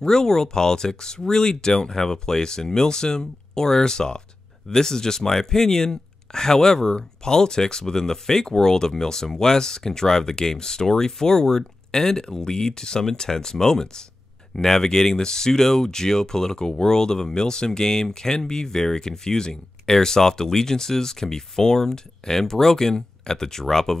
real world politics really don't have a place in Milsim or Airsoft. This is just my opinion. However, politics within the fake world of Milsim West can drive the game's story forward and lead to some intense moments. Navigating the pseudo geopolitical world of a Milsim game can be very confusing. Airsoft allegiances can be formed and broken at the drop of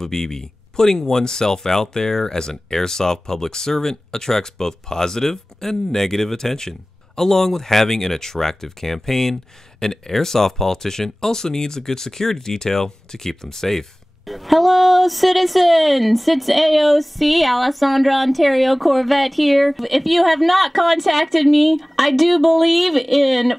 a BB. Putting oneself out there as an airsoft public servant attracts both positive and negative attention. Along with having an attractive campaign, an airsoft politician also needs a good security detail to keep them safe. Hello, citizens! It's AOC, Alessandra Ontario Corvette here. If you have not contacted me, I do believe in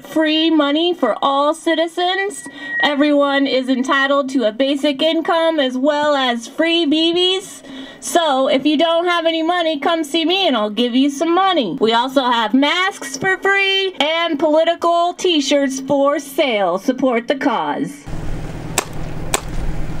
free money for all citizens. Everyone is entitled to a basic income as well as free BBs. So, if you don't have any money, come see me and I'll give you some money. We also have masks for free and political t shirts for sale. Support the cause.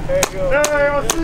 AOC!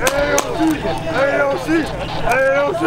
AOC! AOC! AOC!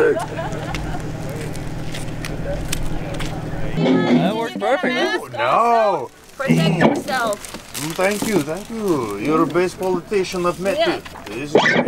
That worked perfect. No! Protect yourself. Mm, Thank you, thank you. You're a best politician I've met. Yeah.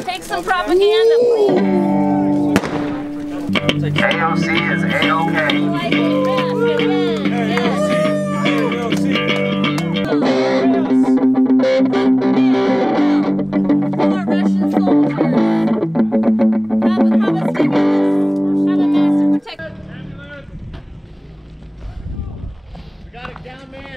Take some propaganda, please. AOC is A-OK.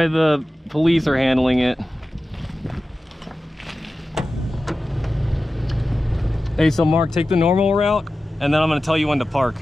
Alright, the police are handling it. Hey, so Mark, take the normal route, and then I'm gonna tell you when to park.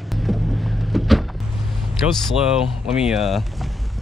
Go slow. Let me uh,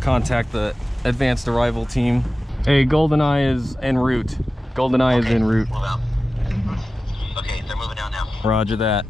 contact the advanced arrival team. Hey, GoldenEye is en route. GoldenEye is en route. Move out. Okay, they're moving out now. Roger that.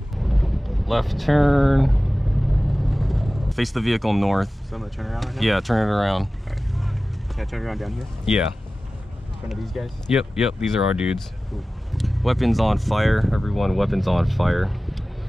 Left turn. Face the vehicle north. So I'm gonna turn around right now? Yeah, turn it around. Can I turn around down here? Yeah. In front of these guys? Yep, yep, these are our dudes. Cool. Weapons on fire, everyone, weapons on fire.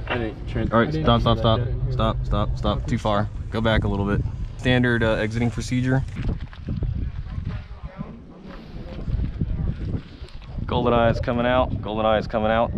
I didn't. All right, stop, stop, stop, stop, stop, stop. Too far. Go back a little bit. Standard uh, exiting procedure. Golden eye is coming out. Golden eye is coming out.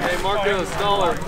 Hey, Marco, Stoller.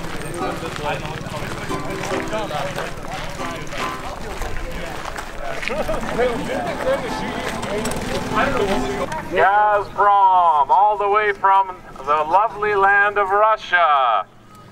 Gazprom, all the way from the lovely land of Russia,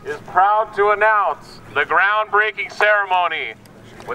is proud to announce the groundbreaking ceremony for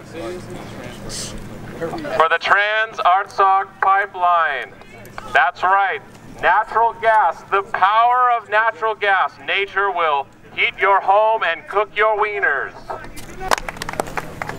the Trans Artsakh pipeline. That's right, natural gas, the power of natural gas. Nature will heat your home and cook your wieners.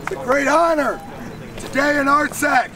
It's a great honor today in Artsakh.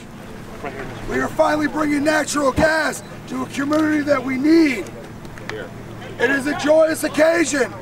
We are finally bringing natural gas to a community that we need. It is a joyous occasion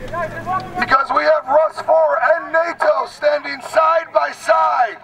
because we have Rus 4 and NATO standing side by side.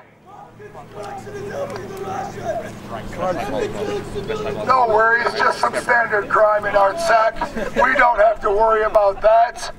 Don't worry, it's just some standard crime in Artsakh. We don't have to worry about that.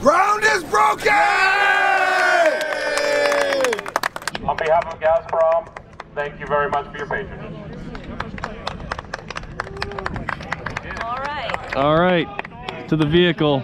Ground is broken! On behalf of Gazprom, thank you very much for your patronage. All right. All right, to the vehicle.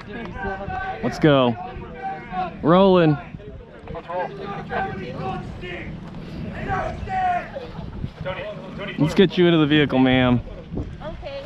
Let's go. Rolling. Let's get you into the vehicle, ma'am. Okay.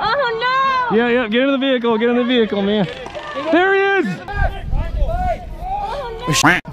Oh no! Yeah, yeah, get into the vehicle, get in the vehicle, man. There he is! Oh, get in,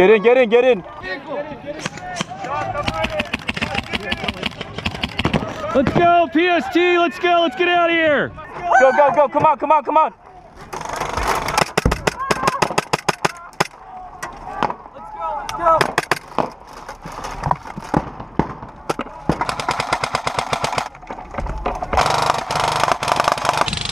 Get in, get in, get in. Let's go PSD, let's go, let's get out of here. Go, go, go, come on, come on, come on.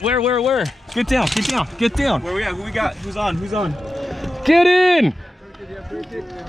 Where, where, where? Get down, get down, get down. Where we at? Who we got? Who's on? Who's on? Get in!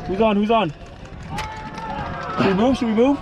Who's on? Who's on? Should we move? Should we move?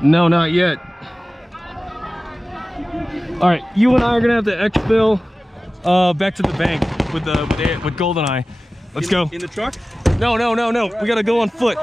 No, not yet. All right, you and I are gonna have to exfil uh, back to the bank with the with, A- with Goldeneye. Let's go. In the truck? No, no, no, no. We gotta go on foot.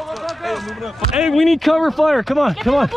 Hey, we need cover fire. Come on, come on.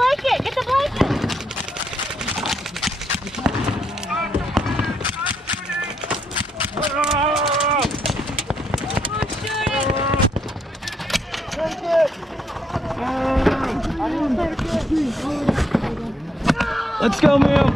Let's go, ma'am.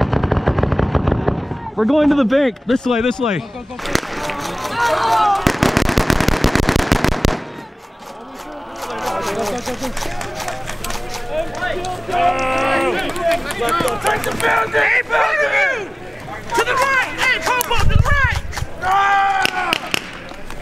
We're going to the bank. This way, this way.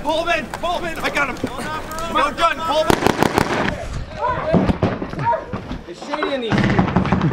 Pullman! Pullman! I got him! Well done, Pullman!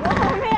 Oh man.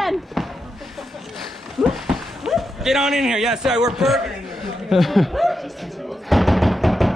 Get on in here. Yes, sir. We're perfect.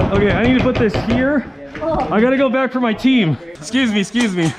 Okay, I need to put this here. Oh. I gotta go back for my team. Excuse me, excuse me.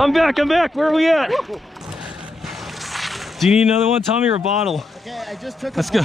I'm back, I'm back. Where are we at? Do you need another one, Tommy, or a bottle? Okay, I just took Let's go.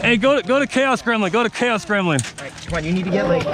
Hey, go to go to Chaos Gremlin. Go to Chaos Gremlin. Come on, you need to get like.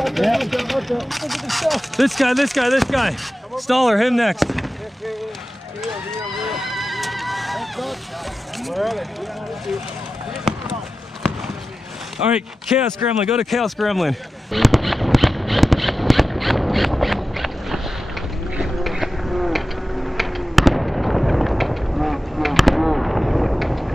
This guy, this guy, this guy. Staller, him next. All right, Chaos Gremlin, go to Chaos Gremlin.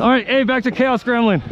All right, hey, back to Chaos Gremlin.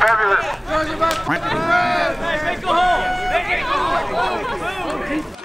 Fabulous.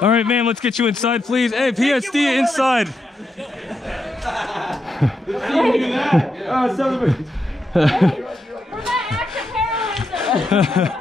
All right, man, let's get you inside, please. Hey, PSD, inside. For my act of heroism.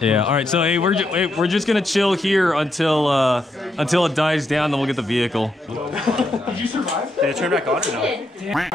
Yeah. All right. So hey, we're ju- wait, we're just gonna chill here until uh, until it dies down. Then we'll get the vehicle. Did you survive? Did it turn back on or no?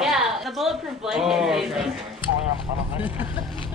Yeah, the bulletproof blanket is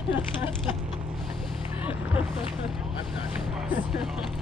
amazing.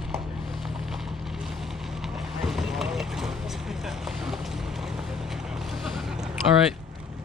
All right.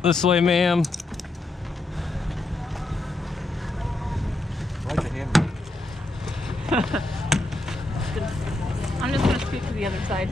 This way, ma'am. I'm just gonna scoot to the other side.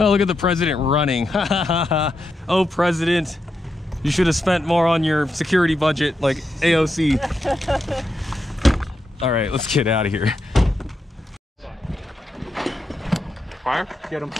Oh, look at the president running. oh, president, you should have spent more on your security budget, like AOC. All right, let's get out of here. Fire? Get him.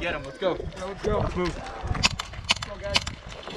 Get him. Let's go. Let's go. Let's move.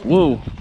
Whoa.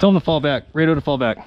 Tell him to fall back. Radio to fall back.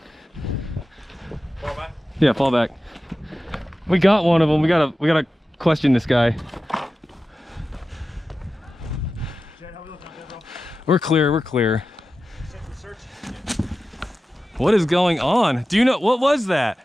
Fall back? Yeah, fall back. We got one of them. We gotta we gotta question this guy. We're clear. We're clear. What is going on? Do you know what was that?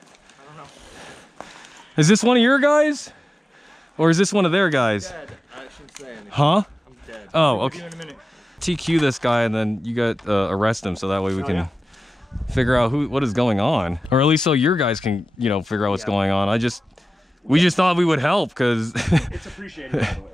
Is this one of your guys? Or is this one of their guys? Huh? Oh, okay. TQ this guy and then you got uh, arrest him so that way we can figure out who what is going on, or at least so your guys can you know figure out what's going on. I just we just thought we would help because. It's appreciated, by the way.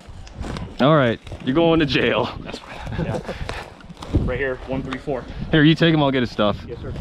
All right, you're going to jail. That's fine. Yeah. Right here, 134. Here, you take him. I'll get his stuff. Yes, sir.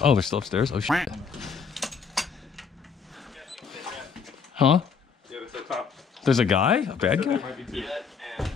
Oh, they're still upstairs. Oh shit. Huh? Yeah, that's the top. There's a guy, a bad guy. Jet and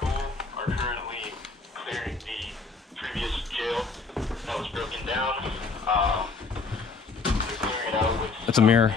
Cole are currently clearing the previous jail that was broken down. Um, they're clearing it out with That's a mirror.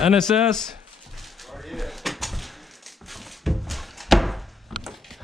NSS.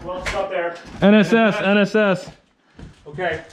Well, stop there. NSS. NSS. Okay.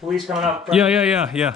Police coming up. Yeah, yeah, yeah, yeah.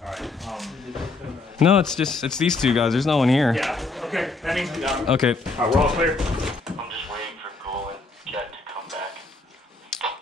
All right. Um, No, it's just it's these two guys. There's no one here. yeah. Okay. That needs to be done. Okay. All right, we're all clear. I'm just waiting for Cole and Jet to come back.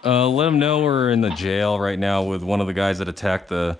Uh, let them know we're in the jail right now with one of the guys that attacked the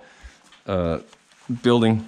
uh, building.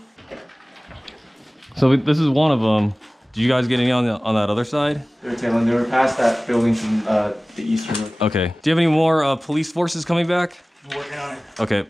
So we- this is one of them. Did you guys get any on the, on that other side? They were tailing. They were past that building from uh, the eastern. Okay. Do you have any more uh, police forces coming back? We're working on it. Okay.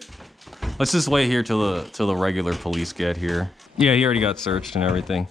Let's just wait here till the till the regular police get here. Yeah, he already got searched and everything.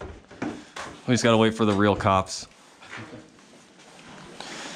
We just gotta wait for the real cops.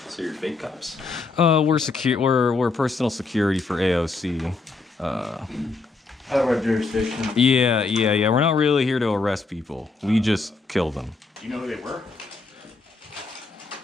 So you're fake cops. Uh, we're secure. We're we're personal security for AOC. Uh, Out of our jurisdiction. yeah, yeah, yeah. We're not really here to arrest people. We just kill them. Do you know who they were?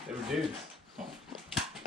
They were dudes.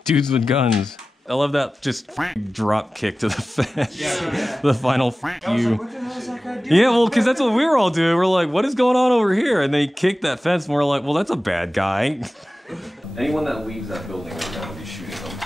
Dudes with guns. I love that just drop kick to the fence. the final you. Yeah, well, because that's what we were all doing. We're like, what is going on over here? And they kicked that fence, and we're like, well, that's a bad guy. Anyone that leaves that building right now, we'll be shooting them.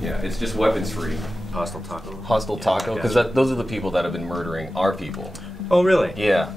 Yeah, it's just weapons free. Hostile taco. Hostile taco, because those are the people that have been murdering our people. Oh, really? Yeah.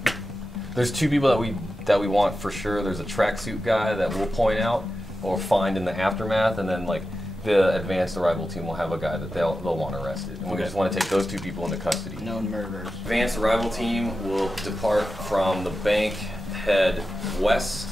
There's two people that we that we want for sure. There's a tracksuit guy that we'll point out or find in the aftermath, and then like the advanced arrival team will have a guy that they'll they'll want arrested. And we just want to take those two people into custody. Known murderers. Advanced arrival team will depart from the bank, head west,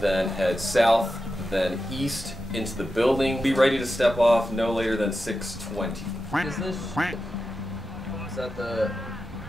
then head south, then east into the building. Be ready to step off no later than 6:20. Is this? Is that the?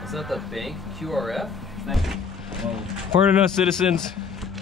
Is that the bank QRF? Pardon us, citizens.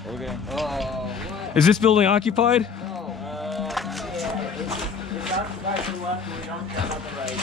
Okay. Oh, what? Is this building occupied? Uh,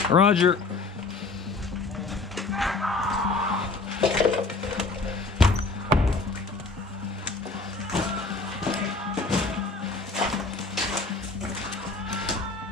Roger.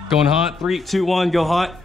Going hot. Three, two, one, go hot.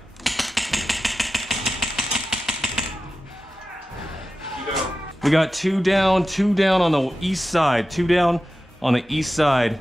We got two down, two down on the east side, two down on the east side.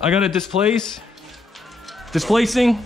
I gotta displace. Displacing.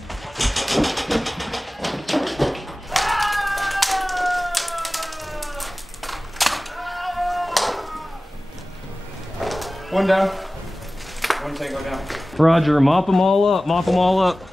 One down. One tango down. Roger, mop them all up, mop them all up.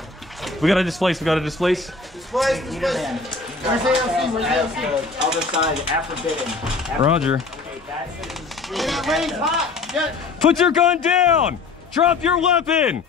We gotta displace, we gotta displace. Displace, displace. Where's ALC? Where's ALC? Other side, after bidding. Roger. That rain's hot. Get. Put your gun down! Drop your weapon!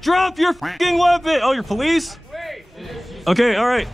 Drop your fucking weapon! Oh, you're police? Okay, alright.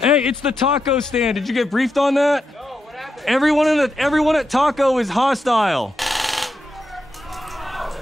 Hey, it's the taco stand. Did you get briefed on that? No, what happened? Everyone in the everyone at taco is hostile.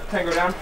Tango down.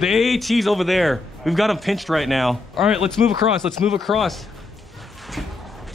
The AAT's over there. We've got him pinched right now. All right, let's move across. Let's move across.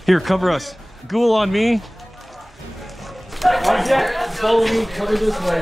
Here, cover us. Ghoul on me. Follow me. Cover this way.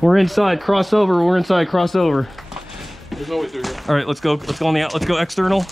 We're inside. Cross over. We're inside. Cross over. There's no way through here. All right, let's go. Let's go on the out. Let's go external.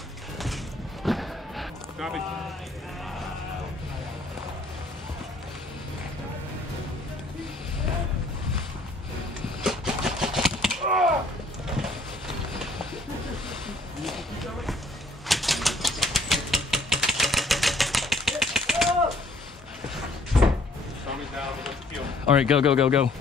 All right, go, go, go, go.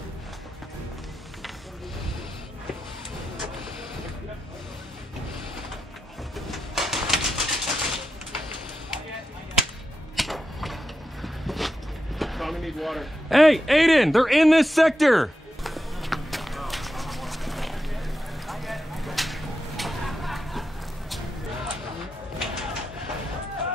Hey, Aiden, they're in this sector.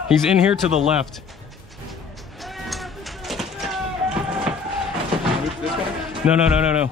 He's in here to the left. No, no, no, no, no.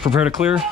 Prepare to clear.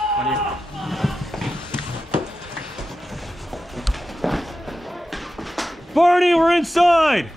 Barney, we're inside.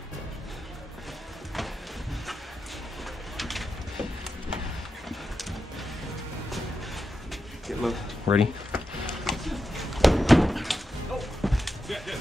Get low. Ready?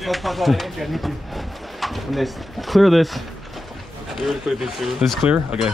On this. Clear this. We already cleared these two. This is clear? Okay.